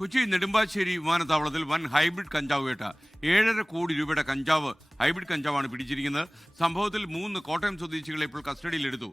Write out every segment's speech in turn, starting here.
കൊച്ചി നെടുമ്പാശ്ശേരി വിമാനത്താവളത്തിൽ വൻ ഹൈബ്രിഡ് കഞ്ചാവ് വേട്ട. ഏഴര കോടി രൂപയുടെ കഞ്ചാവ് ഹൈബ്രിഡ് കഞ്ചാവാണ് പിടിച്ചിരിക്കുന്നത്. സംഭവത്തിൽ മൂന്ന് കോട്ടയം സ്വദേശികളെ ഇപ്പോൾ കസ്റ്റഡിയിലെടുത്തു.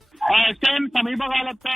സമീപകാലത്ത്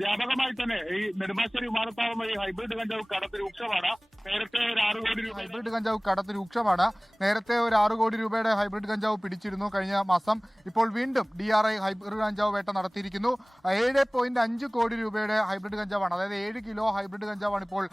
വ്യാപകമായി തന്നെ ഈ നെടുമ്പാശ്ശേരി വിമാനത്താവളം വഴി ഹൈബ്രിഡ് കഞ്ചാവ് കടത്ത് രൂക്ഷമാണ്. നേരത്തെ ഒരു ആറ് കോടി രൂപ ഹൈബ്രിഡ് കഞ്ചാവ് കടത്ത് രൂക്ഷമാണ്. നേരത്തെ ഒരു ആറ് കോടി രൂപയുടെ ഹൈബ്രിഡ് കഞ്ചാവ് പിടിച്ചിരുന്നു കഴിഞ്ഞ മാസം. ഇപ്പോൾ വീണ്ടും ഡി ആർ ഐ ഹൈബ്രിഡ് കഞ്ചാവ് വേട്ട നടത്തിയിരിക്കുന്നു. ഏഴ് പോയിന്റ് അഞ്ച് കോടി രൂപയുടെ ഹൈബ്രിഡ് കഞ്ചാവാണ്. അതായത് ഏഴ് കിലോ ഹൈബ്രിഡ് കഞ്ചാവാണ് ഇപ്പോൾ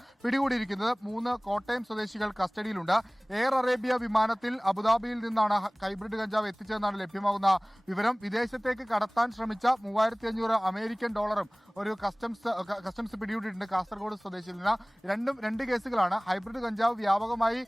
പിടികൂടിയിരിക്കുന്നത് മൂന്ന് കോട്ടയം സ്വദേശികൾ കസ്റ്റഡിയിലുണ്ട്. എയർ അറേബ്യ വിമാനത്തിൽ അബുദാബിയിൽ നിന്നാണ് ഹൈബ്രിഡ് കഞ്ചാവ് എത്തിച്ചതെന്നാണ് ലഭ്യമാകുന്ന വിവരം. വിദേശത്തേക്ക് കടത്താൻ ശ്രമിച്ച മൂവായിരത്തി അഞ്ഞൂറ് അമേരിക്കൻ ഡോളറും ഒരു കസ്റ്റംസ് കസ്റ്റംസ് പിടികൂടിയിട്ടുണ്ട് കാസർഗോഡ് സ്വദേശിയിൽ നിന്ന്. രണ്ടും രണ്ട് കേസുകളാണ് ഹൈബ്രിഡ് കഞ്ചാവ് വ്യാപകമായി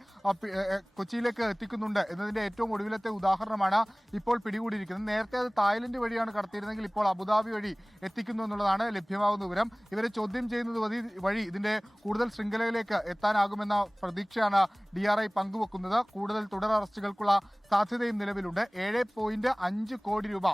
കൊച്ചിയിലേക്ക് എത്തിക്കുന്നുണ്ട് എന്നതിന്റെ ഏറ്റവും ഒടുവിലത്തെ ഉദാഹരണമാണ് ഇപ്പോൾ പിടികൂടിയിരിക്കുന്നത്. നേരത്തെ അത് തായ്ലൻഡ് വഴിയാണ് കടത്തിയിരുന്നെങ്കിൽ ഇപ്പോൾ അബുദാബി വഴി എത്തിക്കുന്നു എന്നുള്ളതാണ് ലഭ്യമാകുന്ന വിവരം. ഇവരെ ചോദ്യം ചെയ്യുന്നത് വഴി ഇതിന്റെ കൂടുതൽ ശൃംഖലയിലേക്ക് എത്താനാകുമെന്ന പ്രതീക്ഷയാണ് ഡി ആർ ഐ പങ്കുവെക്കുന്നത്. കൂടുതൽ തുടർ അറസ്റ്റുകൾക്കുള്ള സാധ്യതയും നിലവിലുണ്ട്. ഏഴ് പോയിന്റ് അഞ്ച് കോടി രൂപ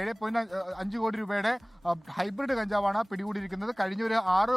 ഏഴ് പോയിന്റ് അഞ്ച് കോടി രൂപയുടെ ഹൈബ്രിഡ് കഞ്ചാവാണ് പിടികൂടിയിരിക്കുന്നത്. കഴിഞ്ഞൊരു ആറ്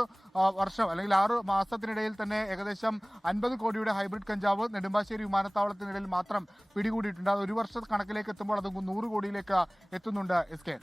വർഷം അല്ലെങ്കിൽ ആറ് മാസത്തിനിടയിൽ തന്നെ ഏകദേശം അൻപത് കോടിയുടെ ഹൈബ്രിഡ് കഞ്ചാവ് നെടുമ്പാശ്ശേരി വിമാനത്താവളത്തിനിടയിൽ മാത്രം പിടികൂടിയിട്ടുണ്ട്. അത് ഒരു വർഷ കണക്കിലേക്ക് എത്തുമ്പോൾ അത് നൂറ് കോടിയിലേക്ക് എത്തുന്നുണ്ട് എസ് കെ.